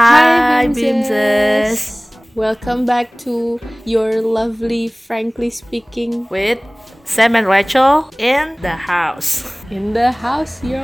Hi, Bimses. Bimses. Welcome back to your lovely, frankly speaking, With Sam and Rachel in the house. in the house, yo.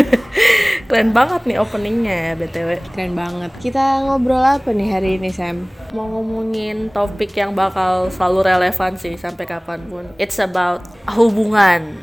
Keren banget nih openingnya ya, BTW. Keren banget. Kita ngobrol apa nih hari ini, Sam? Mau ngomongin topik yang bakal selalu relevan sih sampai kapan pun. It's about hubungan.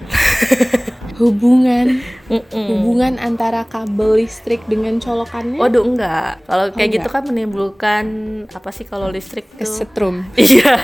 Hubungan, Mm-mm. hubungan antara kabel listrik dengan colokannya Waduh enggak. Kalau kayak Oh, gitu kan menimbulkan apa sih kalau listrik tuh? kesetrum, Iya,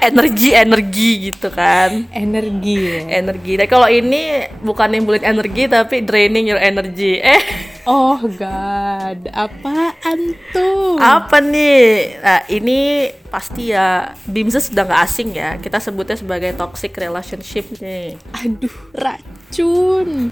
energi energi gitu kan. energi ya. Energi. Nah kalau ini bukan nimbulin energi tapi draining your energy. Eh Oh god, apaan tuh? apa nih? Nah ini pasti ya Bimses sudah nggak asing ya. Kita sebutnya sebagai toxic relationship nih. Aduh, racun.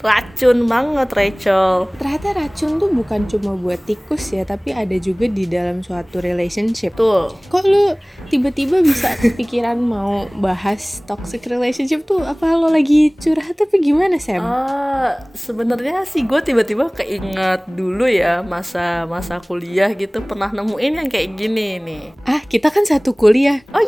Racun banget Rachel. Ternyata racun tuh bukan cuma buat tikus ya, tapi ada juga di dalam suatu relationship. Tuh. Kok lu tiba-tiba bisa kepikiran mau bahas toxic relationship tuh? Apa lo lagi curhat tapi gimana, Sam? Ah, sebenarnya sih gue tiba-tiba keinget dulu ya masa masa kuliah gitu pernah nemuin yang kayak gini nih. Ah, kita kan satu kuliah. Oh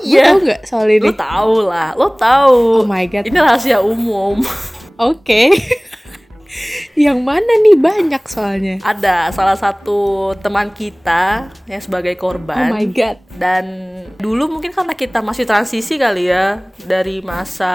iya. tahu nggak soal ini? Lo tahu lah, lo tahu. Oh my God. Ini rahasia umum. Oke. Yang mana nih banyak soalnya? Ada salah satu teman kita yang sebagai Oh korban. my god. Dan dulu mungkin karena kita masih transisi kali ya dari masa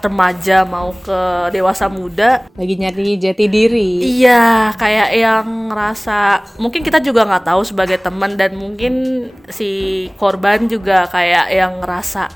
remaja mau ke dewasa muda. Lagi nyari jati diri. Iya, kayak yang ngerasa mungkin kita juga nggak tahu sebagai teman dan mungkin si korban juga kayak yang ngerasa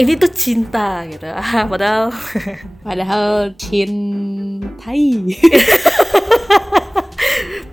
ini tuh cinta gitu. Ah, padahal Padahal cintai.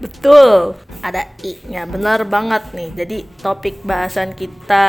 betul ada i-nya. Bener banget nih. Jadi topik bahasan kita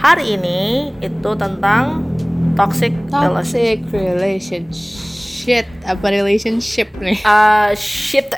hari ini itu tentang toxic relationship. toxic relationship. Apa relationship nih? Uh, shit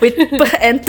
with and t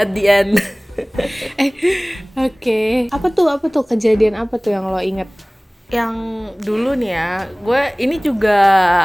at the end. Eh, oke. Apa tuh? Apa tuh kejadian apa tuh yang lo inget? yang dulu nih ya gue ini juga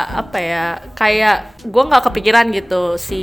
apa ya kayak gue nggak kepikiran gitu si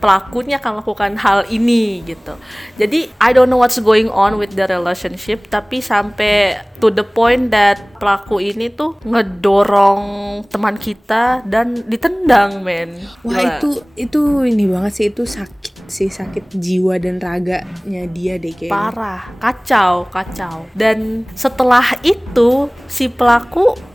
pelakunya akan melakukan hal ini gitu jadi I don't know what's going on with the relationship tapi sampai to the point that pelaku ini tuh ngedorong teman kita dan ditendang men Wah Gila. itu itu ini banget sih itu sakit sih sakit jiwa dan raganya dia deh kayaknya. parah kacau kacau dan setelah itu si pelaku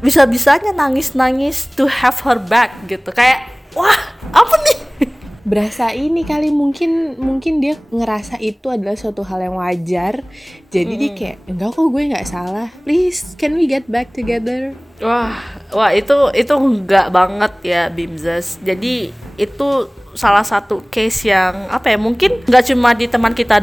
bisa-bisanya nangis-nangis to have her back gitu kayak wah apa nih Berasa ini kali mungkin mungkin dia ngerasa itu adalah suatu hal yang wajar. Jadi dia kayak enggak kok gue nggak salah. Please can we get back together? wah wah itu itu enggak banget ya Bimzes jadi itu salah satu case yang apa ya mungkin nggak cuma di teman kita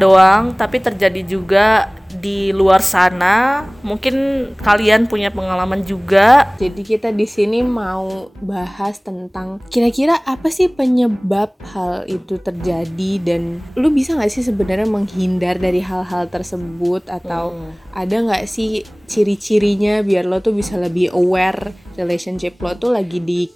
doang tapi terjadi juga di luar sana. Mungkin kalian punya pengalaman juga. Jadi kita di sini mau bahas tentang kira-kira apa sih penyebab hal itu terjadi dan lu bisa nggak sih sebenarnya menghindar dari hal-hal tersebut atau ada nggak sih ciri-cirinya biar lo tuh bisa lebih aware relationship lo tuh lagi di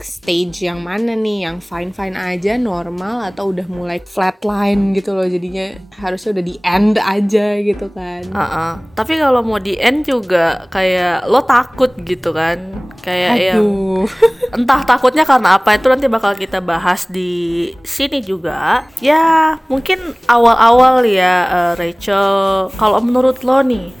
stage yang mana nih yang fine fine aja normal atau udah mulai flatline gitu loh jadinya harusnya udah di end aja gitu kan Uh-uh. Tapi kalau mau di end juga kayak lo takut gitu kan, kayak yang aduh entah takutnya karena apa itu nanti bakal kita bahas di sini juga. Ya mungkin awal-awal ya eh, Rachel, kalau menurut lo nih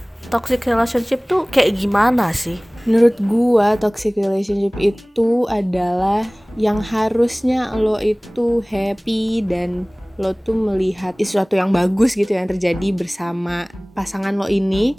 toxic relationship tuh kayak gimana sih? Menurut gua toxic relationship itu adalah yang harusnya lo itu happy dan lo tuh melihat sesuatu yang bagus gitu yang terjadi bersama pasangan lo ini.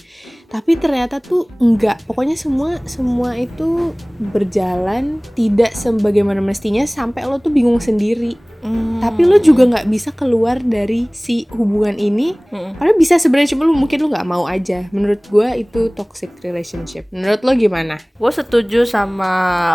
Tapi ternyata tuh enggak. Pokoknya semua semua itu berjalan tidak sebagaimana mestinya sampai lo tuh bingung sendiri Hmm, tapi lo juga nggak bisa keluar dari si hubungan ini. Mm-mm. karena bisa sebenarnya cuma lu mungkin lu nggak mau aja. Menurut gua itu toxic relationship. Menurut lo gimana? Gue setuju sama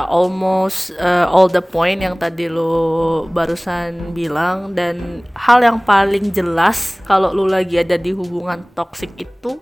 almost uh, all the point yang tadi lo barusan bilang. Dan hal yang paling jelas kalau lu lagi ada di hubungan toxic itu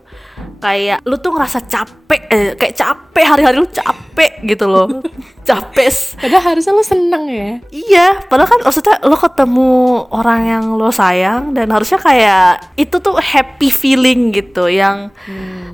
kayak lu tuh ngerasa capek eh, kayak capek hari-hari lu capek gitu loh capek Padahal harusnya lo seneng ya. Iya, padahal kan maksudnya lo ketemu orang yang lo sayang dan harusnya kayak itu tuh happy feeling gitu yang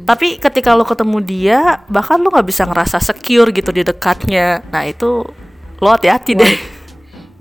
tapi ketika lo ketemu dia bahkan lo nggak bisa ngerasa secure gitu di dekatnya. Nah itu lo hati-hati deh.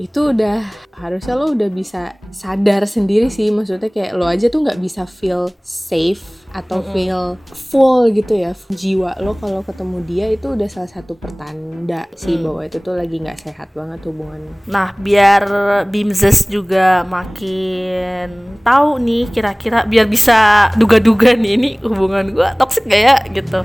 Itu udah harusnya lo udah bisa sadar sendiri sih. Maksudnya kayak lo aja tuh nggak bisa feel safe atau feel full gitu ya jiwa lo kalau ketemu dia itu udah salah satu pertanda sih bahwa itu tuh lagi nggak sehat banget hubungannya. Nah, biar Bimzes juga makin tahu nih kira-kira biar bisa duga-duga nih ini hubungan gua toxic gak ya gitu.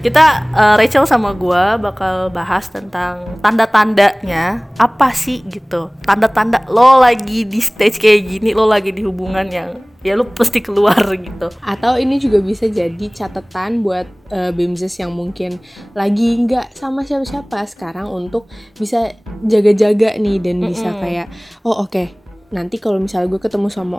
Kita eh, Rachel sama gua bakal bahas tentang tanda-tandanya apa sih gitu. Tanda-tanda lo lagi di stage kayak gini, lo lagi di hubungan yang ya lo pasti keluar gitu. Atau ini juga bisa jadi catatan buat eh, Bimzes yang mungkin lagi nggak sama siapa-siapa sekarang untuk bisa jaga-jaga nih dan bisa kayak oh oke nanti kalau misalnya gue ketemu sama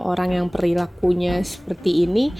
orang yang perilakunya seperti ini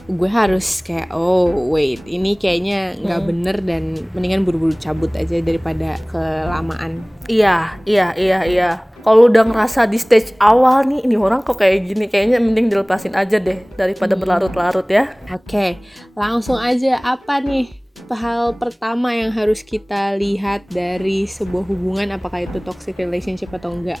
gue harus kayak oh wait ini kayaknya nggak bener dan mendingan buru-buru cabut aja daripada kelamaan Iya, iya, iya, iya. Kalau udah ngerasa di stage awal nih, ini orang kok kayak gini, kayaknya mending dilepasin aja deh daripada berlarut-larut ya. Oke, langsung aja apa nih hal pertama yang harus kita lihat dari sebuah hubungan apakah itu toxic relationship atau enggak?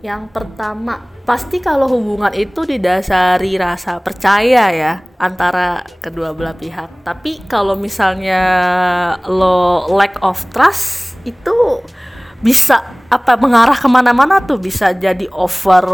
Yang pertama, pasti kalau hubungan itu didasari rasa percaya ya antara kedua belah pihak. Tapi kalau misalnya lo lack of trust itu bisa apa mengarah ke mana-mana tuh bisa jadi over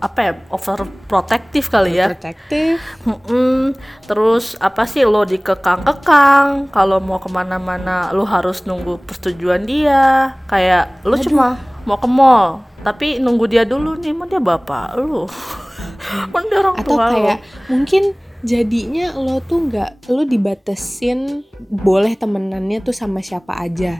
apa ya over protektif kali ya. Protektif. Mm-mm. Terus apa sih lo dikekang-kekang kalau mau ke mana-mana lo harus nunggu persetujuan dia kayak lo cuma mau ke mall tapi nunggu dia dulu nih emang dia bapak lo emang dia orang Atau tua lo. kayak mungkin jadinya lo tuh nggak lo dibatesin boleh temenannya tuh sama siapa aja.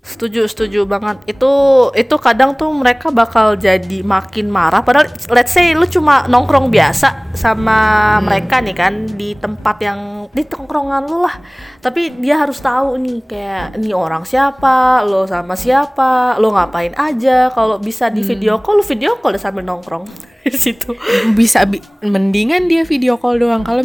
Setuju, setuju banget. Itu itu kadang tuh mereka bakal jadi makin marah. Padahal let's say lu cuma nongkrong biasa sama mereka nih kan di tempat yang di tongkrongan lu lah. Tapi dia harus tahu nih kayak ini orang siapa, lo sama siapa, lo ngapain aja. Kalau bisa di video call, lu video call deh sambil nongkrong di situ. Bisa bi- mendingan dia video call doang. Kalau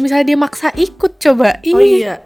misalnya dia maksa ikut coba. Ini Oh iya.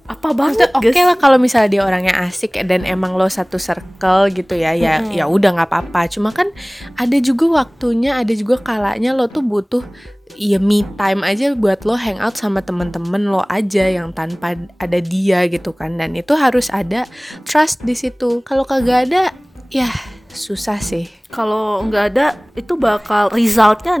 Apa banget, oke guys? lah kalau misalnya dia orangnya asik dan emang lo satu circle gitu ya ya ya udah nggak apa-apa. Cuma kan ada juga waktunya ada juga kalanya lo tuh butuh ya me time aja buat lo hangout sama temen-temen lo aja yang tanpa ada dia gitu kan. Dan itu harus ada trust di situ. Kalau kagak ada ya susah sih. Kalau nggak ada itu bakal resultnya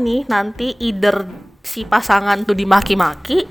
nih nanti either si pasangan tuh dimaki-maki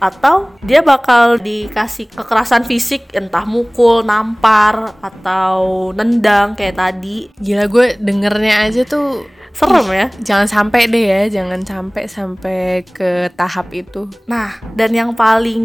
atau dia bakal dikasih kekerasan fisik entah mukul, nampar atau nendang kayak tadi. Gila gue dengernya aja tuh serem ya jangan sampai deh ya jangan sampai sampai ke tahap itu Nah, dan yang paling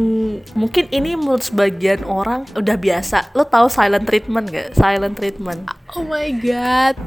mungkin ini menurut sebagian orang udah biasa. Lo tahu silent treatment gak? Silent treatment. Oh my god,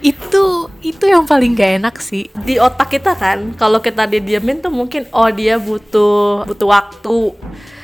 itu itu yang paling gak enak sih. Di otak kita kan, kalau kita didiamin tuh mungkin oh dia butuh butuh waktu,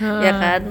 ya kan?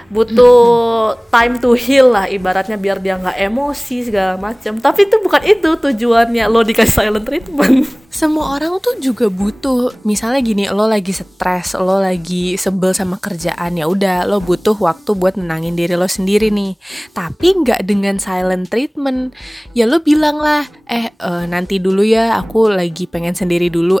Butuh time to heal lah ibaratnya biar dia nggak emosi segala macam. Tapi itu bukan itu tujuannya lo dikasih silent treatment. Semua orang tuh juga butuh, misalnya gini, lo lagi stres, lo lagi sebel sama kerjaan, ya udah lo butuh waktu buat nenangin diri lo sendiri nih. Tapi nggak dengan silent treatment. Ya lo bilang lah, eh eh, nanti dulu ya, aku lagi pengen sendiri dulu.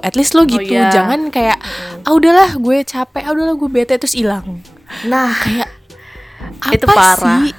At least lo gitu, iya. jangan kayak, ah udahlah gue capek, ah udahlah gue bete terus hilang. Nah, Kayak apa Itu parah. sih?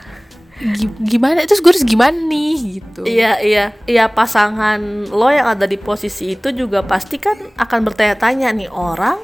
Gi- Gimana? Terus gue harus gimana nih gitu? Iya iya iya pasangan lo yang ada di posisi itu juga pasti kan akan bertanya-tanya nih orang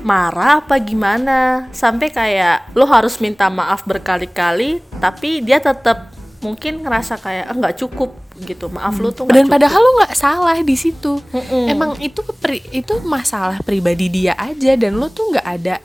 marah apa gimana sampai kayak lo harus minta maaf berkali-kali tapi dia tetap mungkin ngerasa kayak "Ah, nggak cukup gitu maaf lo tuh nggak dan cukup." padahal lo nggak salah di situ. Mm-mm. emang itu pri- itu masalah pribadi dia aja dan lo tuh nggak ada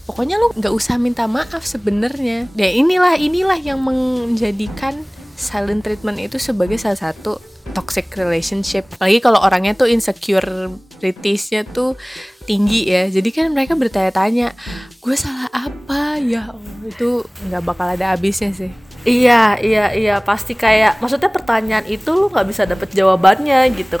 pokoknya lo nggak usah minta maaf sebenarnya. Ya inilah inilah yang menjadikan silent treatment itu sebagai salah satu toxic relationship. Apalagi kalau orangnya tuh insecurities-nya tuh tinggi ya. Jadi kan mereka bertanya-tanya gue salah apa? Ya itu nggak bakal ada habisnya sih Iya, iya, iya, pasti kayak maksudnya pertanyaan itu lu nggak bisa dapet jawabannya gitu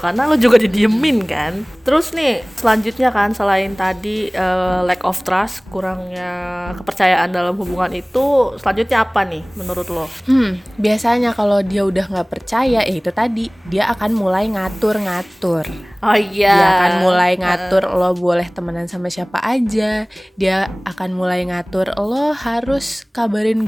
karena lu juga didiemin kan. Terus nih selanjutnya kan selain tadi eh, lack of trust, kurangnya kepercayaan dalam hubungan itu, selanjutnya apa nih menurut lo? Hmm, biasanya kalau dia udah nggak percaya, ya itu tadi dia akan mulai ngatur-ngatur. Oh iya. Dia akan mulai ngatur lo boleh temenan sama siapa aja. Dia akan mulai ngatur lo harus kabarin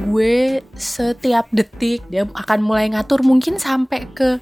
gue setiap detik. Dia akan mulai ngatur mungkin sampai ke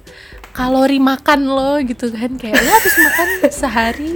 kalori makan lo gitu kan kayak lo habis makan sehari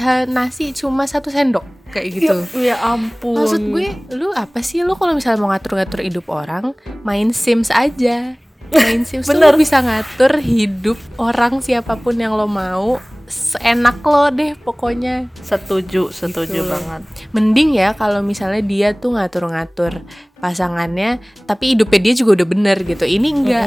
eh, nasi cuma satu sendok kayak gitu. Ya, ya ampun. Maksud gue, lu apa sih lu kalau misalnya mau ngatur-ngatur hidup orang, main Sims aja. Main Sims tuh lu bisa ngatur hidup orang siapa pun yang lo mau, seenak lo deh pokoknya. setuju, setuju Gitu. banget. Mending ya kalau misalnya dia tuh ngatur-ngatur pasangannya, tapi hidupnya dia juga udah bener gitu. Ini enggak.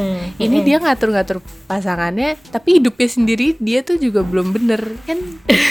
Mm-mm, Ini dia ngatur-ngatur pasangannya, tapi hidupnya sendiri dia tuh juga belum bener. Kan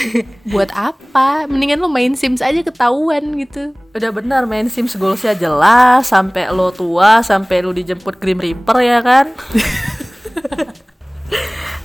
buat apa? Mendingan lo main Sims aja ketahuan gitu. Udah benar main Sims goalsnya jelas sampai lo tua sampai lo dijemput Grim Reaper ya kan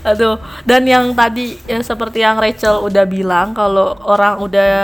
Aduh, dan yang tadi ya seperti yang Rachel udah bilang kalau orang udah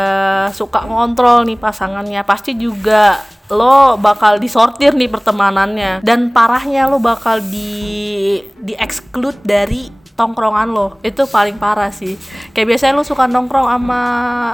suka ngontrol nih pasangannya, pasti juga lo bakal disortir nih pertemanannya. Dan parahnya lo bakal di di exclude dari tongkrongan lo. Itu paling parah sih. Kayak biasanya lo suka nongkrong sama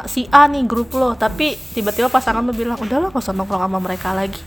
si A nih grup lo. Tapi tiba-tiba pasangan lo bilang udahlah gak usah nongkrong sama mereka lagi.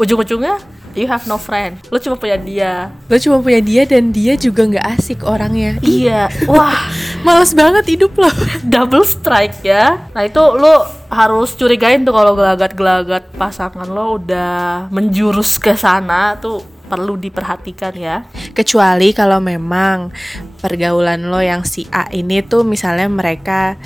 Ujung-ujungnya you have no friend. Lo cuma punya dia. Lo cuma punya dia dan dia juga nggak asik orangnya. Iya. Wah. Males banget hidup lo. double strike ya. Nah itu lo harus curigain tuh kalau gelagat-gelagat pasangan lo udah menjurus ke sana tuh perlu diperhatikan ya Kecuali kalau memang pergaulan lo yang si A ini tuh misalnya mereka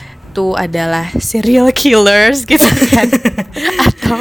tuh adalah serial killers gitu kan. Atau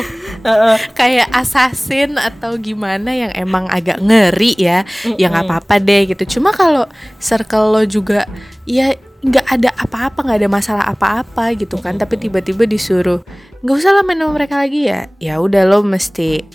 kayak assassin atau gimana yang emang agak ngeri ya. Ya nggak apa-apa deh gitu. Cuma kalau circle lo juga ya nggak ada apa-apa nggak ada masalah apa-apa gitu kan tapi tiba-tiba disuruh nggak usah lah main sama mereka lagi ya ya udah lo mesti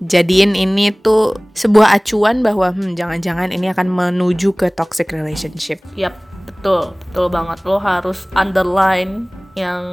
jadiin ini tuh sebuah acuan bahwa hmm, jangan-jangan ini akan menuju ke toxic relationship. Yap, betul, betul banget. Lo harus underline yang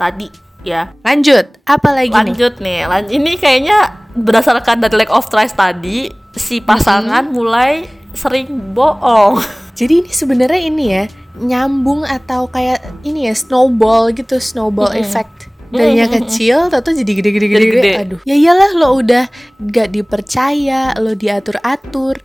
tadi ya. Lanjut, apa lagi nih? Lanjut nih, lan ini kayaknya berdasarkan dari lack of trust tadi, si pasangan mulai sering bohong. Jadi ini sebenarnya ini ya nyambung atau kayak ini ya snowball gitu, snowball Mm-mm. effect. Darinya kecil, tato jadi gede-gede gede. Aduh, ya iyalah lo udah gak dipercaya, lo diatur-atur.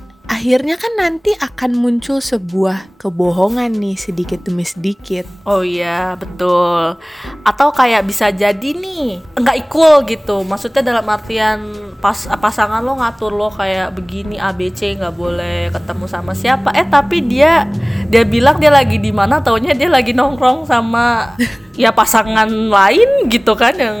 Akhirnya kan nanti akan muncul sebuah kebohongan nih sedikit demi sedikit. Oh iya, betul. Atau kayak bisa jadi nih nggak equal gitu. Maksudnya dalam artian pas pasangan lo ngatur lo kayak begini ABC nggak boleh ketemu sama siapa. Eh tapi dia dia bilang dia lagi di mana, taunya dia lagi nongkrong sama ya pasangan lain gitu kan yang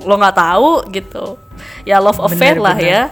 lo nggak tahu gitu. Ya love affair Bener, lah bener. ya.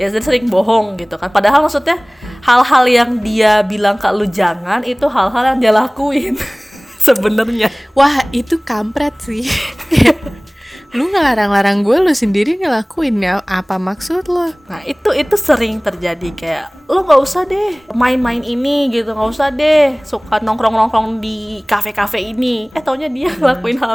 Ya dia sering bohong gitu kan. Padahal maksudnya hal-hal yang dia bilang ke lu jangan itu hal-hal yang dia lakuin sebenarnya. Wah, itu kampret sih. lu ngelarang-larang gue, lu sendiri ngelakuin ya. Apa maksud lo? Nah itu itu sering terjadi kayak lo nggak usah deh main-main ini gitu nggak usah deh suka nongkrong-nongkrong di kafe-kafe ini eh taunya dia ngelakuin hal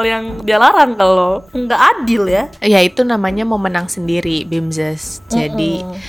yang dia larang kalau nggak adil ya Ya itu namanya mau menang sendiri, Bimzes. Jadi Mm-mm.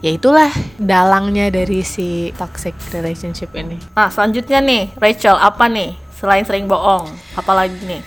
ya itulah dalangnya dari si toxic relationship ini. nah selanjutnya nih Rachel apa nih selain sering bohong apalagi nih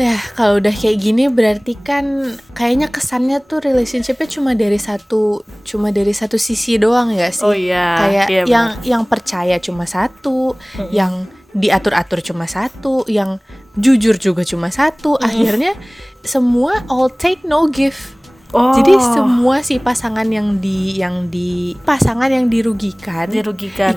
Ya kalau udah kayak gini berarti kan kayaknya kesannya tuh relationshipnya cuma dari satu cuma dari satu sisi doang ya sih. oh iya Kayak iya yang yang percaya cuma satu, yang diatur-atur cuma satu, yang jujur juga cuma satu. Akhirnya semua all take no give. Oh, Jadi semua si pasangan yang di yang di pasangan yang dirugikan dirugikan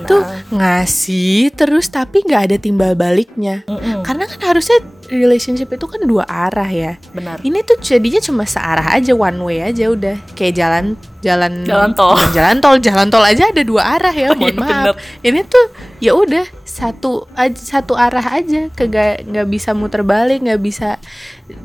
itu ah. ngasih terus tapi nggak ada timbal baliknya. Mm-mm. Karena kan harusnya relationship itu kan dua arah ya. benar Ini tuh jadinya cuma searah aja one way aja udah kayak jalan jalan Jalan tol. jalan tol jalan tol aja ada dua arah ya Oh, mohon iya, maaf. Ini tuh ya udah satu satu arah aja kagak nggak bisa muter balik nggak bisa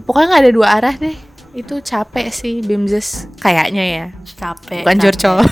pokoknya nggak ada dua arah deh itu capek sih Bimzes kayaknya ya. Capek bukan capek. jorcol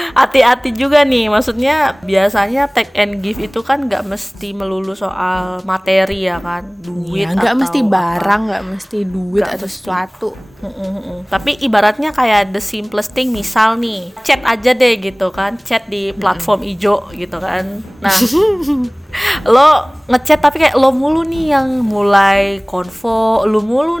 hati-hati juga nih maksudnya biasanya take and give itu kan nggak mesti melulu soal materi ya kan? Duit ya, nggak atau mesti barang nggak mesti duit atau mesti. sesuatu. Mm-mm. Tapi ibaratnya kayak the simplest thing misal nih chat aja deh gitu kan chat di platform ijo gitu kan. Nah lo ngechat tapi kayak lo mulu nih yang mulai konvo lo mulu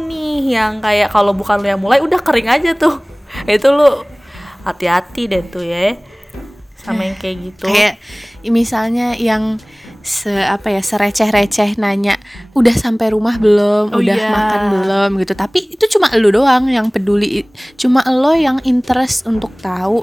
nih yang kayak kalau bukan lo yang mulai udah kering aja tuh. Itu lo hati-hati deh tuh ya sama yang kayak gitu. Kayak misalnya yang se apa ya sereceh-receh nanya udah sampai rumah belum? Oh udah iya. makan belum? Gitu. Tapi itu cuma lo doang yang peduli. Cuma lo yang interest untuk tahu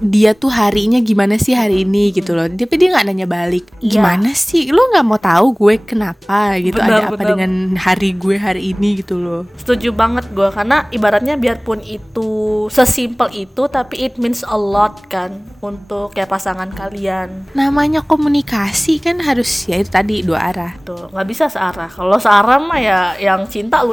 dia tuh harinya gimana sih hari ini gitu loh. Tapi dia nggak nanya balik Iya. gimana sih? Lo nggak mau tahu gue kenapa gitu? Benar, ada apa benar. dengan hari gue hari ini? gitu loh. Setuju banget gue karena ibaratnya biarpun itu sesimpel itu tapi it means a lot kan untuk kayak pasangan kalian. Namanya komunikasi kan harus ya itu tadi dua arah. Tuh nggak bisa searah. Kalau searah mah ya yang cinta lu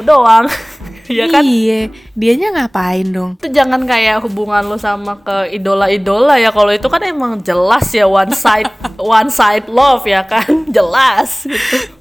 doang. Ya kan? Iya dianya ngapain dong? Itu jangan kayak hubungan lu sama ke idola-idola ya kalau itu kan emang jelas ya one side one side love ya kan jelas gitu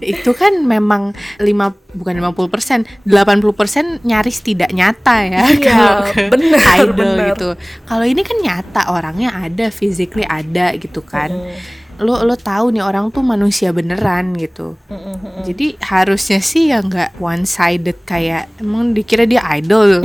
itu kan memang lima bukan 50% 80% nyaris tidak nyata ya Iya, kalau bener, idol bener. gitu. Kalau ini kan nyata orangnya ada, physically ada gitu kan. Lo lo tahu nih orang tuh manusia beneran gitu. Jadi harusnya sih ya nggak one sided kayak emang dikira dia idol.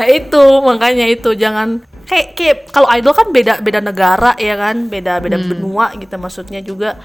Nah itu makanya itu jangan kayak kayak kalau idol kan beda beda negara ya kan beda beda benua gitu maksudnya juga.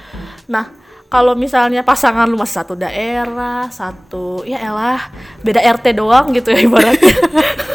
Nah kalau misalnya pasangan lu masih satu daerah satu ya elah beda RT doang gitu ya ibaratnya.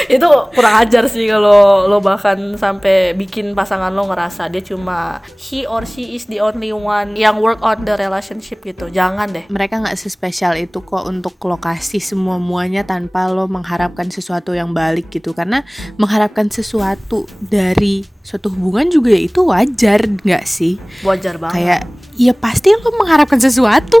itu kurang ajar sih kalau lo bahkan sampai bikin pasangan lo ngerasa dia cuma he or she is the only one yang work on the relationship gitu jangan deh Mereka nggak sespesial itu kok untuk lokasi semua muanya tanpa lo mengharapkan sesuatu yang balik gitu. Karena mengharapkan sesuatu dari suatu hubungan juga ya itu wajar nggak sih? wajar banget kayak ya pasti lo mengharapkan sesuatu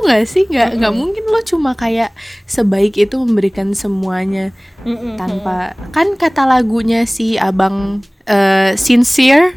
nggak sih nggak nggak mungkin lo cuma kayak sebaik itu memberikan semuanya Mm-mm. tanpa kan kata lagunya si abang eh, sincere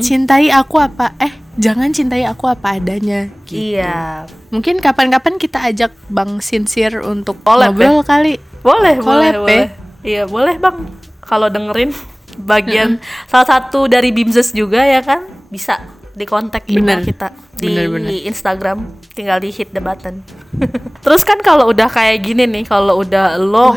cintai aku apa eh jangan cintai aku apa adanya gitu. iya mungkin kapan-kapan kita ajak bang sincere untuk Collab ngobrol kali Boleh, boleh, Collab ya? boleh. Iya, boleh Bang. Kalau dengerin bagian salah satu dari Bimses juga ya kan, bisa di kontak email Bener. kita di Bener, bener. Instagram, tinggal di hit the button. terus kan kalau udah kayak gini nih, kalau udah lo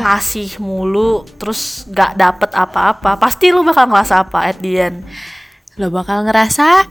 ngasih mulu terus gak dapet apa-apa, pasti lo bakal ngerasa apa at the end. lo bakal ngerasa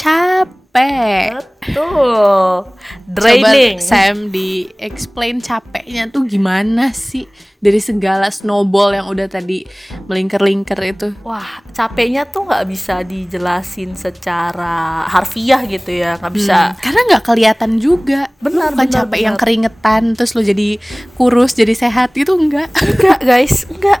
capek Betul. Draining. Coba Sam di explain capeknya tuh gimana sih dari segala snowball yang udah tadi melingkar-lingkar itu. Wah, capeknya tuh nggak bisa dijelasin secara harfiah gitu ya, nggak bisa. Hmm, karena nggak kelihatan juga. Lu Benar, bukan benar, capek benar. yang keringetan terus lo jadi kurus jadi sehat gitu enggak. Enggak guys, enggak.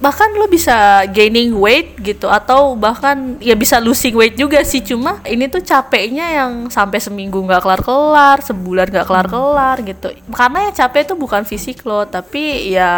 Bahkan lo bisa gaining weight gitu atau bahkan ya bisa losing weight juga sih cuma ini tuh capeknya yang sampai seminggu nggak kelar-kelar, sebulan nggak kelar-kelar gitu. Karena yang capek itu bukan fisik lo, tapi ya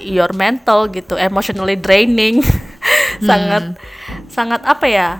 your mental gitu, emotionally draining. sangat sangat apa ya?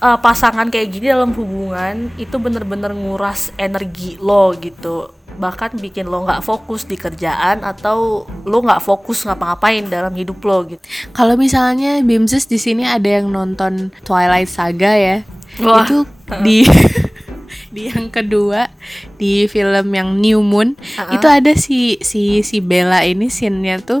eh, pasangan kayak gini dalam hubungan itu bener-bener nguras energi lo gitu bahkan bikin lo nggak fokus di kerjaan atau lo nggak fokus ngapa-ngapain dalam hidup lo gitu Kalau misalnya Bimses di sini ada yang nonton Twilight Saga ya. Wah. Itu di di yang kedua di film yang New Moon Uh-uh. itu ada si si si Bella ini scene-nya tuh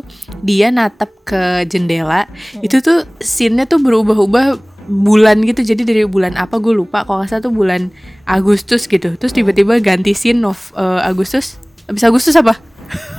dia natap ke jendela itu tuh scene-nya tuh berubah-ubah bulan gitu. Jadi dari bulan apa gue lupa. Kalau nggak salah tuh bulan Agustus gitu. Terus tiba-tiba ganti scene of eh, Agustus. Habis Agustus apa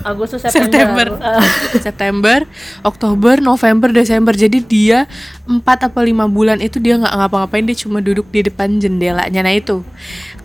Agustus September. September. September, Oktober, November, Desember. Jadi dia 4 apa 5 bulan itu dia nggak ngapa-ngapain, dia cuma duduk di depan jendelanya. Nah itu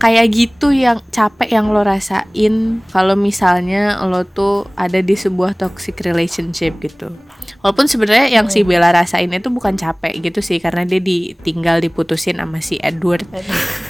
kayak gitu yang capek yang lo rasain kalau misalnya lo tuh ada di sebuah toxic relationship gitu. Walaupun sebenarnya yang si Bella rasain itu bukan capek gitu sih karena dia ditinggal diputusin sama si Edward.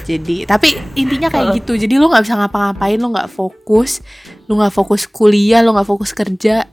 Jadi tapi intinya kayak gitu. Jadi lo nggak bisa ngapa-ngapain, lo nggak fokus, lo nggak fokus kuliah, lo nggak fokus kerja,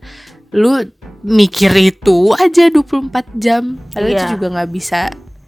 lu mikir itu aja 24 jam. Padahal itu Iya. juga nggak bisa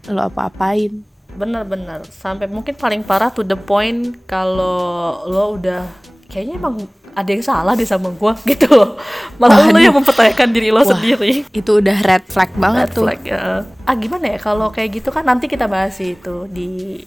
lo apa-apain. Bener-bener sampai mungkin paling parah to the point kalau lo udah kayaknya emang ada yang salah deh sama gua gitu loh. Malah lo yang mempertanyakan diri lo sendiri. Itu udah red flag banget Red tuh. flag, ya. Ah gimana ya kalau kayak gitu kan nanti kita bahas itu di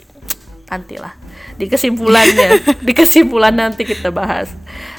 nanti lah di kesimpulannya di kesimpulan nanti kita bahas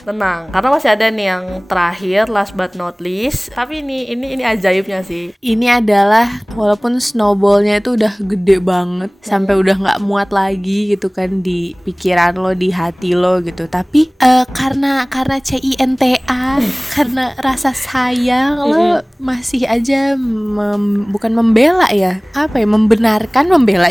tenang. Karena masih ada nih yang terakhir last but not least. Tapi ini ini ini ajaibnya sih. Ini adalah walaupun snowballnya itu udah gede banget sampai udah nggak muat lagi gitu kan di pikiran lo di hati lo gitu. Tapi eh, karena karena CINTA karena rasa sayang lo masih aja mem- bukan membela ya apa ya membenarkan membela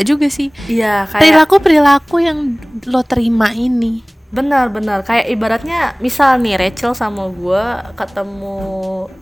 juga sih. Iya kayak perilaku perilaku yang lo terima ini. Benar-benar kayak ibaratnya misal nih Rachel sama gue ketemu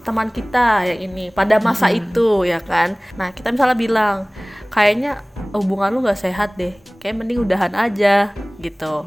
teman kita yang ini pada masa itu ya kan. Nah kita misalnya bilang kayaknya hubungan lu nggak sehat deh, kayak mending udahan aja gitu.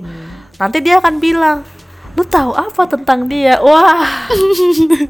Nanti dia akan bilang, lu tahu apa tentang dia? Wah,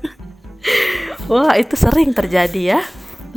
wah itu sering terjadi ya.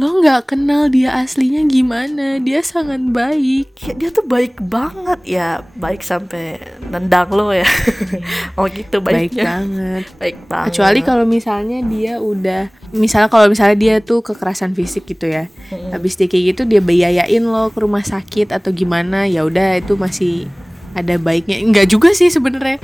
Lo nggak kenal dia aslinya gimana? Dia sangat baik. Ya, dia tuh baik banget ya, baik sampai nendang lo ya. oh gitu Baik baiknya. banget. Baik banget. Kecuali kalau misalnya dia udah misalnya kalau misalnya dia tuh kekerasan fisik gitu ya. Habis dia kayak gitu dia biayain lo ke rumah sakit atau gimana, ya udah itu masih ada baiknya. Enggak juga sih sebenarnya.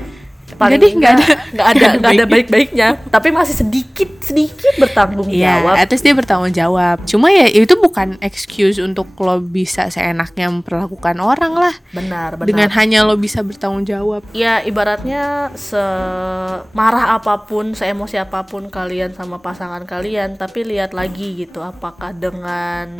Paling Jadi nggak ada nggak ada nggak ada baik-baiknya tapi masih sedikit sedikit bertanggung Iya, jawab atas dia bertanggung jawab. Cuma ya itu bukan excuse untuk lo bisa seenaknya memperlakukan orang lah. benar benar Dengan hanya lo bisa bertanggung jawab. ya ibaratnya semarah apa pun seemosi apa pun kalian sama pasangan kalian tapi lihat lagi gitu apakah dengan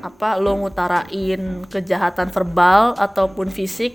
apa lo ngutarain kejahatan verbal ataupun fisik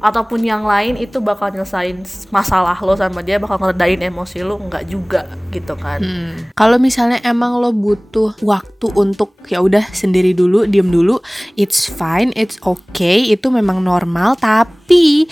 ataupun yang lain itu bakal nyelesain masalah lo sama dia bakal ngeredain emosi lo enggak juga gitu kan Hmm. Kalau misalnya emang lo butuh waktu untuk ya udah sendiri dulu, diem dulu, it's fine, it's okay, itu memang normal. Tapi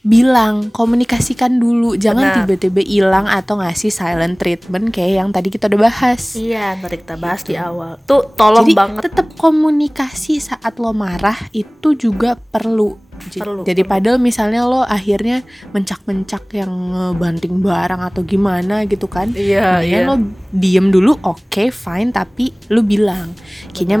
bilang, komunikasikan dulu, jangan tiba-tiba hilang atau ngasih silent treatment kayak yang tadi kita udah bahas. Iya, tadi kita bahas di awal. Tuh tolong Jadi banget tetap komunikasi saat lo marah itu juga perlu. Perlu, Jadi perlu. padahal misalnya lo akhirnya mencak-mencak yang ngebanting barang atau gimana gitu kan. Iya, Mendingan iya. lo diem dulu, oke fine, tapi lu bilang, kayaknya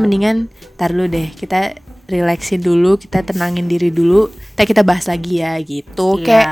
mendingan tar lu deh, kita relaxin dulu, kita tenangin diri dulu, kita kita bahas lagi ya gitu, Iya. kayak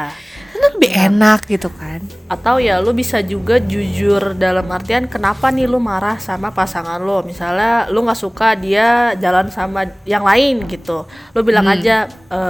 kan lebih enak gitu kan. Atau ya lu bisa juga jujur dalam artian kenapa nih lu marah sama pasangan lo. Misalnya lu nggak suka dia jalan sama yang lain gitu. Lu bilang aja e,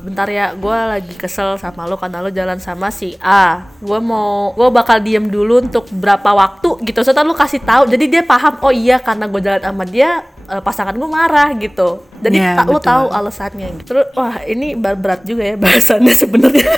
bentar ya gue lagi kesel sama lu karena lu jalan sama si A. Gue mau gue bakal diem dulu untuk berapa waktu gitu. Setelah lu kasih tahu jadi dia paham oh iya karena gue jalan sama dia eh, pasangan gue marah gitu. Jadi Iya, tak betul. tahu alasannya gitu. Terus wah ini ber- berat juga ya bahasannya sebenarnya.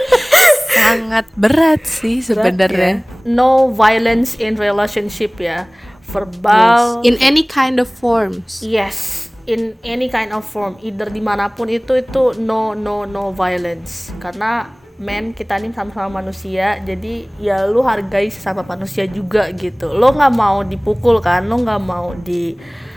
Sangat berat sih sebenarnya. ya. No violence in relationship ya. Verbal. In any kind of forms. Yes. In any kind of form, either di mana pun itu itu no no no violence. Karena men kita ini sama-sama manusia, jadi ya lu hargai sesama manusia juga gitu. Lo nggak mau dipukul kan, lo nggak mau di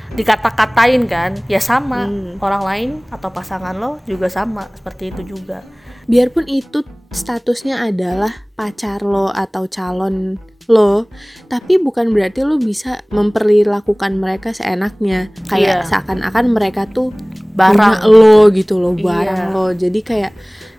dikata-katain kan, ya sama orang lain atau pasangan lo juga sama seperti itu juga. Biarpun itu statusnya adalah pacar lo atau calon lo, tapi bukan berarti lo bisa memperlakukan mereka seenaknya. Kayak Iya. seakan-akan mereka tuh Barang. lo gitu loh, Iya. barang lo. Jadi kayak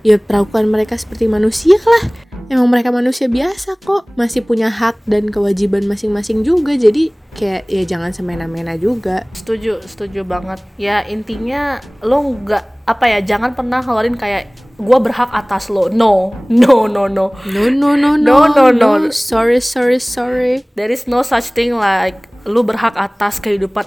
ya perlakukan mereka seperti manusia lah. Emang mereka manusia biasa kok, masih punya hak dan kewajiban masing-masing juga. Jadi kayak ya jangan semena-mena juga. Setuju, setuju banget. Ya intinya lo nggak apa ya jangan pernah ngeluarin kayak gue berhak atas lo no no no no No no no No, no no, no. Sorry sorry sorry. there is no such thing like lu berhak atas kehidupan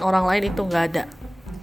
orang lain itu nggak ada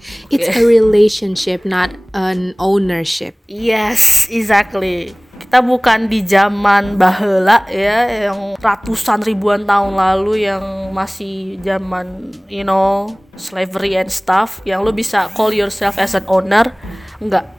It's a relationship, not an ownership. yes exactly. Kita bukan di zaman bahela ya yang ratusan ribuan tahun lalu yang masih zaman you know slavery and stuff yang lu bisa call yourself as an owner enggak.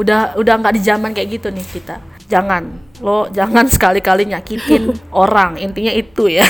Udah udah nggak di zaman kayak gitu nih kita. Jangan lo jangan sekali-kali nyakitin orang intinya itu ya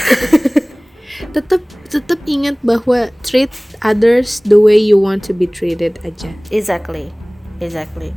Tetap tetap ingat bahwa treat others the way you want to be treated aja. exactly exactly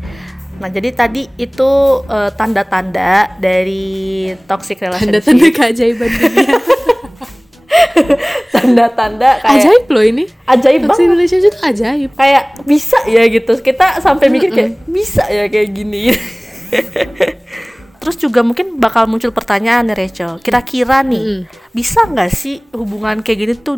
nah jadi tadi itu eh, tanda-tanda dari toxic relationship Tanda-tanda keajaiban dunia. tanda-tanda kayak ajaib loh ini. ajaib Toxic banget relationship tuh ajaib. kayak bisa ya gitu kita sampai mikir kayak bisa ya kayak gini terus juga mungkin bakal muncul pertanyaan nih Rachel. Kira-kira nih bisa nggak sih hubungan kayak gini tuh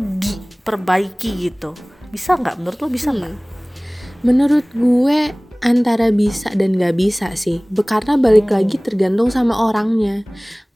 diperbaiki gitu? Bisa nggak? Menurut lo bisa nggak? Menurut gue antara bisa dan gak bisa sih. Karena balik lagi tergantung sama orangnya.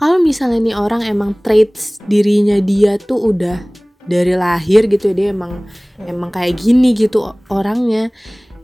Kalau misalnya nih orang emang traits dirinya dia tuh udah dari lahir gitu dia emang emang kayak gini gitu orangnya.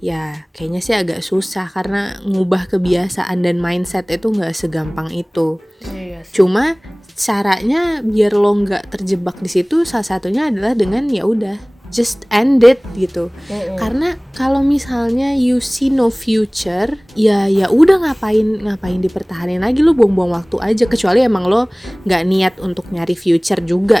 Ya kayaknya sih agak susah karena ngubah kebiasaan dan mindset itu nggak segampang itu. iya sih. Cuma caranya biar lo nggak terjebak di situ salah satunya adalah dengan ya udah just end it gitu. Karena kalau misalnya you see no future, ya ya udah ngapain ngapain dipertahanin lagi lo buang-buang waktu aja kecuali emang lo nggak niat untuk nyari future juga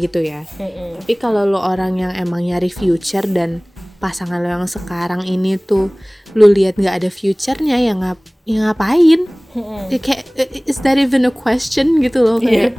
gitu ya. Mm-mm. Tapi kalau lo orang yang emang nyari future dan pasangan lo yang sekarang ini tuh lo lihat nggak ada future-nya ya ngap ya ngapain? Ya kayak is that even a question gitu loh Iya. kayak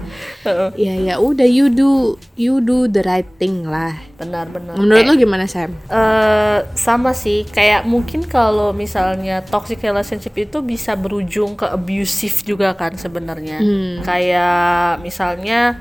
Heeh. ya ya udah you do you do the right thing lah. benar-benar Menurut Kayak- lo gimana Sam? Eh, sama sih kayak mungkin kalau misalnya toxic relationship itu bisa berujung ke abusive juga kan sebenarnya kayak misalnya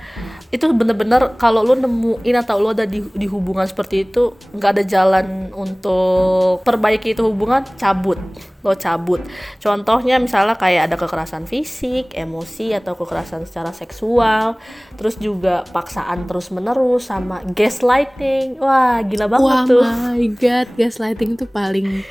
itu bener-bener kalau lo nemuin atau lo ada di, di hubungan seperti itu nggak ada jalan untuk perbaiki itu hubungan cabut. Lo cabut. Contohnya misalnya kayak ada kekerasan fisik emosi atau kekerasan secara seksual terus juga paksaan terus menerus sama gaslighting. Wah gila banget Wah tuh. my god, gaslighting tuh paling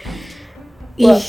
Wah, ih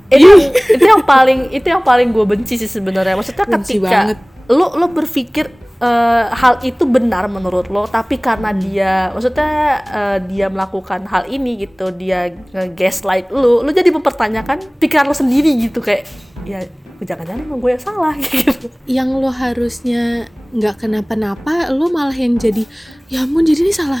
itu itu yang paling itu yang paling gue benci sih sebenarnya. Maksudnya Benci ketika banget. lo lo berpikir eh, hal itu benar menurut lo tapi karena dia maksudnya eh, dia melakukan hal ini gitu dia nge-gaslight lo lo jadi mempertanyakan pikiran lo sendiri gitu kayak ya jangan-jangan emang gue yang salah gitu. Yang lo harusnya nggak kenapa-napa, lo malah yang jadi ya ampun jadi ini salah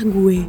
gue.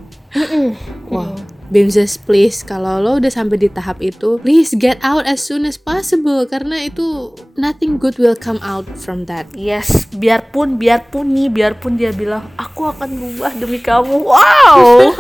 Wah, Bimzes please kalau lo udah sampai di tahap itu, please get out as soon as possible karena itu nothing good will come out from that. Yes, biarpun biarpun nih, biarpun dia bilang aku akan berubah demi kamu. Wow.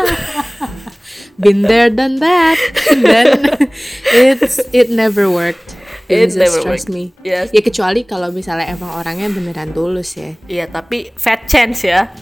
Been there done that. Then it's it never worked. It never trust worked. me. Yes. Ya kecuali kalau misalnya emang orangnya beneran tulus ya. Iya, tapi fat chance ya.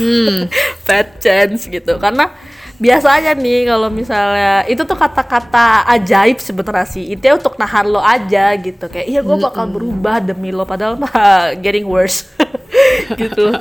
Hmm. fat chance gitu. Karena biasanya nih kalau misalnya itu tuh kata-kata ajaib sebenarnya sih. Itu untuk nahan lo aja gitu. Kayak iya gue bakal berubah demi lo padahal mah getting worse. gitu.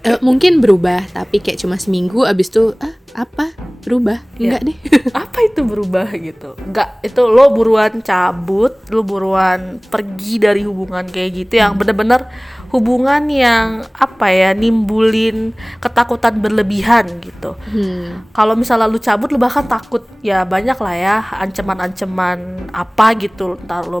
Eh, mungkin berubah tapi kayak cuma seminggu abis itu ah apa berubah Iya. enggak deh Apa itu berubah gitu? Enggak, itu lo buruan cabut, lo buruan pergi dari hubungan kayak gitu yang bener-bener hubungan yang apa ya nimbulin ketakutan berlebihan gitu. Hmm. kalau misalnya lu cabut lu bahkan takut ya banyak lah ya ancaman-ancaman apa gitu ntar lo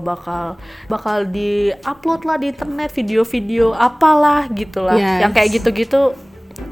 bakal bakal di upload lah di internet video-video apalah gitu lah Yes. yang kayak gitu-gitu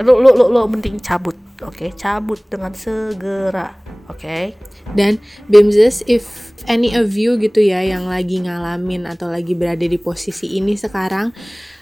lu lu lu, lu mending cabut oke? Cabut dengan segera oke? Dan Bimzes if any of you gitu ya yang lagi ngalamin atau lagi berada di posisi ini sekarang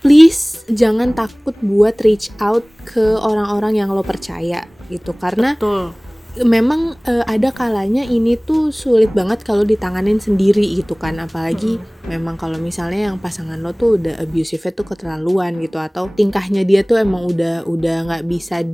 please jangan takut buat reach out ke orang-orang yang lo percaya gitu. Karena betul memang eh, ada kalanya ini tuh sulit banget kalau ditanganin sendiri gitu kan. Apalagi memang kalau misalnya yang pasangan lo tuh udah abusive tuh keterlaluan gitu atau tingkahnya dia tuh emang udah udah nggak bisa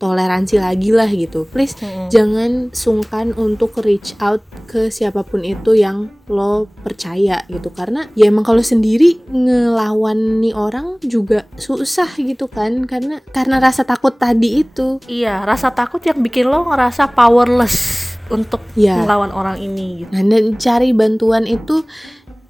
toleransi lagi lah gitu. Please jangan sungkan untuk reach out ke siapa pun itu yang lo percaya gitu. Karena ya emang kalau sendiri ngelawan nih orang juga susah gitu kan. Karena karena rasa takut tadi itu. Iya, rasa takut yang bikin lo ngerasa powerless untuk Ya. melawan orang ini gitu. Nah, dan cari bantuan itu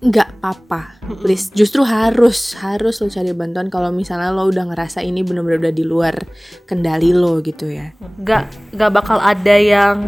nggak apa-apa, please. Justru harus harus lo cari bantuan kalau misalnya lo udah ngerasa ini bener-bener udah di luar kendali lo gitu ya. Gak, gak bakal ada yang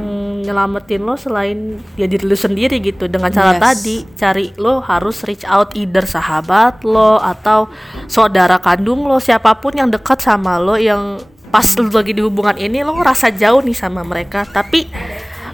nyelamatin lo selain ya diri lo sendiri gitu dengan cara Yes. tadi cari lo harus reach out either sahabat lo atau saudara kandung lo siapa pun yang dekat sama lo yang pas lo lagi di hubungan ini lo ngerasa jauh nih sama mereka tapi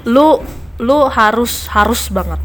lo lo harus harus banget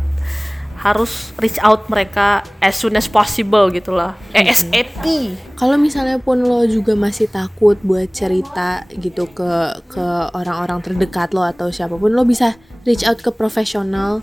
harus reach out mereka as soon as possible gitu lah. ASAP Kalau misalnya pun lo juga masih takut buat cerita gitu ke ke orang-orang terdekat lo atau siapa pun, lo bisa reach out ke profesional.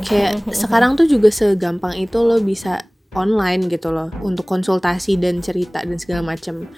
Kayak sekarang tuh juga segampang itu lo bisa online gitu loh untuk konsultasi dan cerita dan segala macam.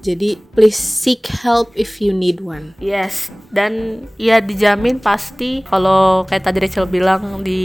Jadi please seek help if you need one. Yes, dan ya dijamin pasti kalau kayak tadi Rachel bilang di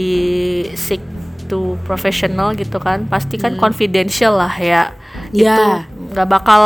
seek to professional gitu kan, pasti kan confidential lah ya. Ya. Itu nggak bakal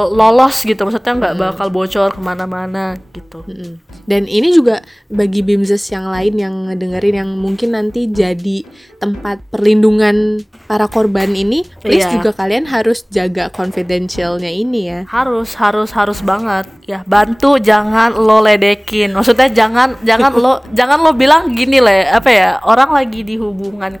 lolos gitu, maksudnya nggak bakal bocor ke mana-mana gitu. Mm-mm. Dan ini juga bagi bimses yang lain yang ngedengerin yang mungkin nanti jadi tempat perlindungan para korban ini, please Iya. juga kalian harus jaga confidentialnya ini ya. Harus, harus, harus banget. Ya, bantu jangan lo ledekin. Maksudnya jangan jangan lo jangan lo bilang gini le, apa ya? Orang lagi di hubungan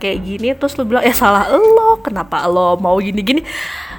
kayak gini terus lo bilang eh salah lo, kenapa lo mau gini-gini?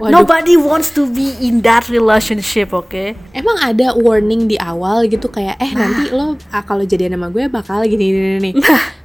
Waduh. Nobody wants to be in that relationship, oke? Emang ada warning di awal gitu kayak eh nanti lo ah, kalau jadian sama gue bakal gini gini nih.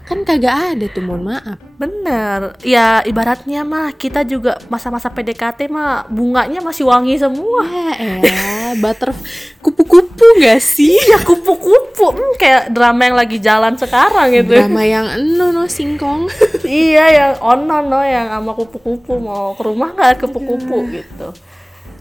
Kan kagak ada tuh mohon maaf. Bener, ya ibaratnya mah kita juga masa-masa PDKT mah bunganya masih wangi semua. Ya elah, butter kupu-kupu gak sih? Ya kupu-kupu, hmm, kayak drama yang lagi jalan sekarang gitu. Drama yang no no singkong. iya yang ono no yang sama kupu-kupu mau ke rumah nggak kupu-kupu gitu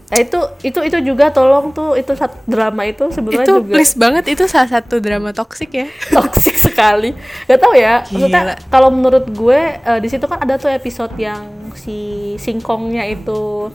nah itu itu itu juga tolong tuh itu satu drama itu sebenarnya itu juga please banget itu salah satu drama toksik ya. toksik sekali gak tau ya maksudnya kalau menurut gue eh, di situ kan ada tuh episode yang si singkongnya itu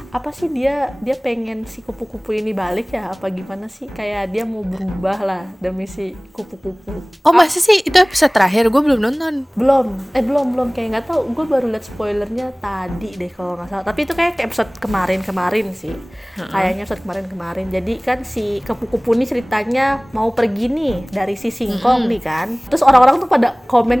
apa sih dia dia pengen si kupu-kupu ini balik ya? Apa gimana sih? Kayak dia mau berubah lah demi si kupu-kupu. Oh masa sih? Itu episode terakhir? Gue belum nonton. belum. Eh belum belum. Kayak nggak tahu. Gue baru liat spoilernya tadi deh kalau nggak salah. Tapi itu kayak episode kemarin kemarin sih kayaknya episode kemarin kemarin jadi kan si kupu-kupu ini ceritanya mau pergi nih dari si singkong nih kan. Terus orang-orang tuh pada komen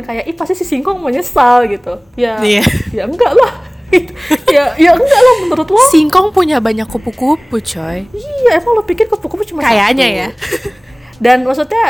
kayak ih pasti si singkong menyesal gitu. Ya Iya. ya enggak lah. Ya ya enggak menurut lo Singkong punya banyak kupu-kupu coy. iya emang lo pikir kupu-kupu cuma Kayaknya satu? ya. dan maksudnya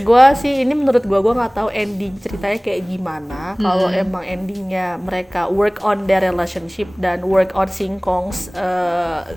gua sih ini menurut gua gua nggak tahu ending ceritanya kayak gimana kalau emang endingnya mereka work on their relationship dan work on singkongs uh,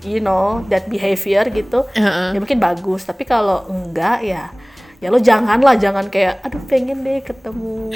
you know that behavior gitu Heeh. ya mungkin bagus tapi kalau enggak ya ya lo janganlah jangan kayak aduh pengen deh ketemu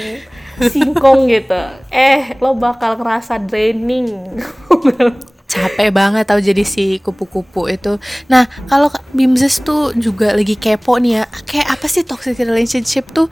singkong gitu eh lo bakal ngerasa draining Capek banget tau jadi si kupu-kupu itu. Nah, kalau Bimses tuh juga lagi kepo nih ya. Kayak apa sih toxic relationship tuh?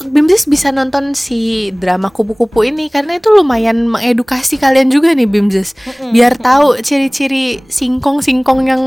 Bimses bisa nonton si drama kupu-kupu ini karena itu lumayan mengedukasi kalian juga nih Bimses. Biar tahu ciri-ciri singkong-singkong yang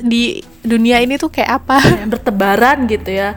di dunia ini tuh kayak apa. Yang bertebaran gitu ya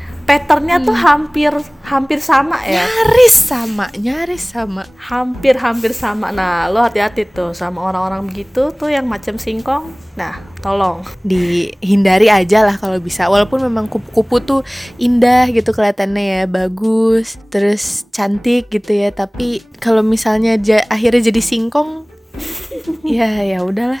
patternnya tuh hampir hampir sama ya? Nyaris sama, nyaris sama. hampir hampir sama. Nah lo hati-hati tuh sama orang-orang begitu tuh yang macam singkong. Nah tolong. Dihindari aja lah kalau bisa. Walaupun memang kupu-kupu tuh indah gitu kelihatannya ya bagus terus cantik gitu ya. Tapi kalau misalnya akhirnya jadi singkong ya ya udahlah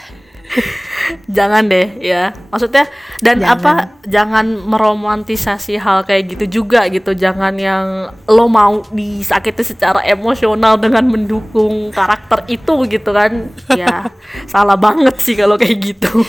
jangan deh ya. Maksudnya dan Jangan. apa jangan meromantisasi hal kayak gitu juga gitu. Jangan yang lo mau disakiti secara emosional dengan mendukung karakter itu gitu kan. Ya salah banget sih kalau kayak gitu.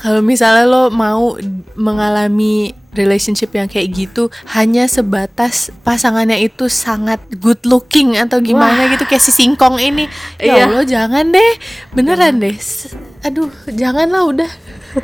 Kalau misalnya lo mau mengalami relationship yang kayak gitu hanya sebatas pasangannya itu sangat good looking atau gimana gitu kayak si singkong ini. Ya Iya. Allah jangan deh. Beneran deh. S- aduh janganlah udah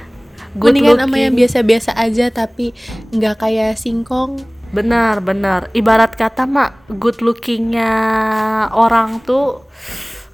good Mendingan sama yang biasa-biasa aja tapi nggak kayak singkong. Benar, benar. Ibarat kata mak, good lookingnya orang tuh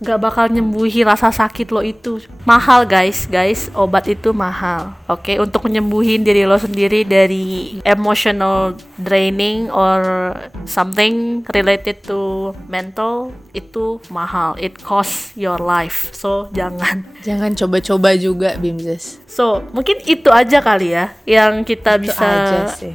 gak bakal nyembuhi rasa sakit lo itu. Mahal guys, guys, obat itu mahal. Oke, untuk nyembuhin diri lo sendiri dari emotional draining or something related to mental itu mahal. It cost your life. So jangan. Jangan coba-coba juga Bimzes. So, mungkin itu aja kali ya yang kita Itu bisa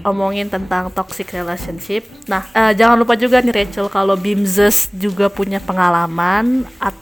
omongin tentang toxic relationship. Nah, eh, jangan lupa juga nih Rachel kalau Bimzes juga punya pengalaman atau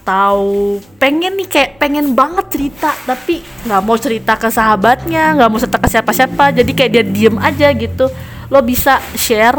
pengen nih kayak pengen banget cerita tapi nggak mau cerita ke sahabatnya, nggak mau cerita ke siapa-siapa, jadi kayak dia diem aja gitu. Lo bisa share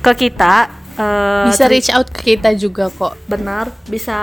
ke kita. eh, Bisa reach out ke kita juga kok. benar bisa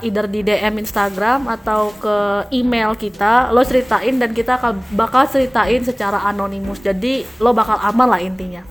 either di DM Instagram atau ke email kita lo ceritain dan kita akan bakal ceritain secara anonimus jadi lo bakal aman lah intinya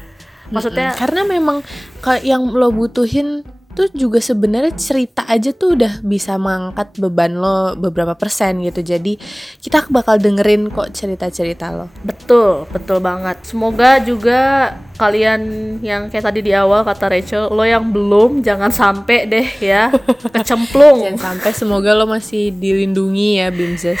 maksudnya Karena memang kayak yang lo butuhin tuh juga sebenarnya cerita aja tuh udah bisa mengangkat beban lo beberapa persen gitu. Jadi kita bakal dengerin kok cerita-cerita lo. betul betul banget semoga juga kalian yang kayak tadi di awal kata Rachel lo yang belum jangan sampai deh ya kecemplung Jangan sampai semoga lo masih dilindungi ya Bimzes.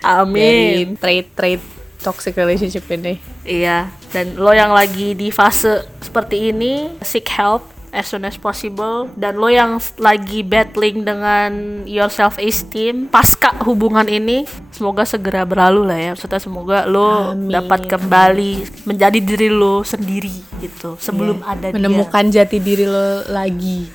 amin Dari trait-trait toxic relationship ini. Iya, dan lo yang lagi di fase seperti ini, seek help as soon as possible. Dan lo yang lagi battling dengan your self esteem pasca hubungan ini, semoga segera berlalu lah ya. Maksudnya semoga lo Amin. dapat kembali menjadi diri lo sendiri gitu, sebelum ada dia. Menemukan jati diri lo lagi.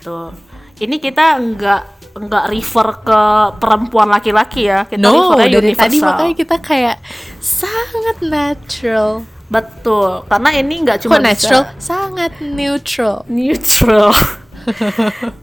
Tuh. Ini kita nggak nggak refer ke perempuan laki-laki ya, kita No, refernya dari universal. tadi makanya kita kayak sangat natural. Betul, karena ini nggak cuma Kok bisa- natural? Sangat neutral. neutral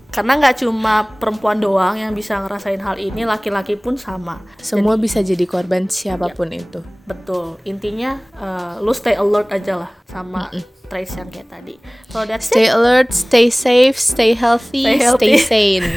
karena nggak cuma perempuan doang yang bisa ngerasain hal ini laki-laki pun sama Semua bisa jadi korban siapa pun itu. betul intinya eh, lu stay alert aja lah sama trace yang kayak tadi so that's it Stay alert, stay safe, stay healthy, Stay stay, healthy. sane.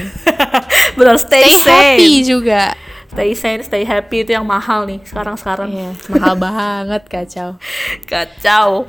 benar stay, Stay happy sane juga. Stay sane stay happy itu yang mahal nih sekarang sekarang Iya, mahal banget kacau. kacau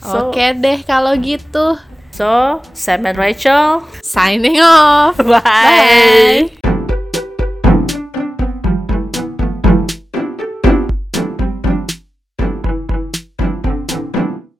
so, Oke deh kalau gitu. so Sam and Rachel Signing off. bye. Bye.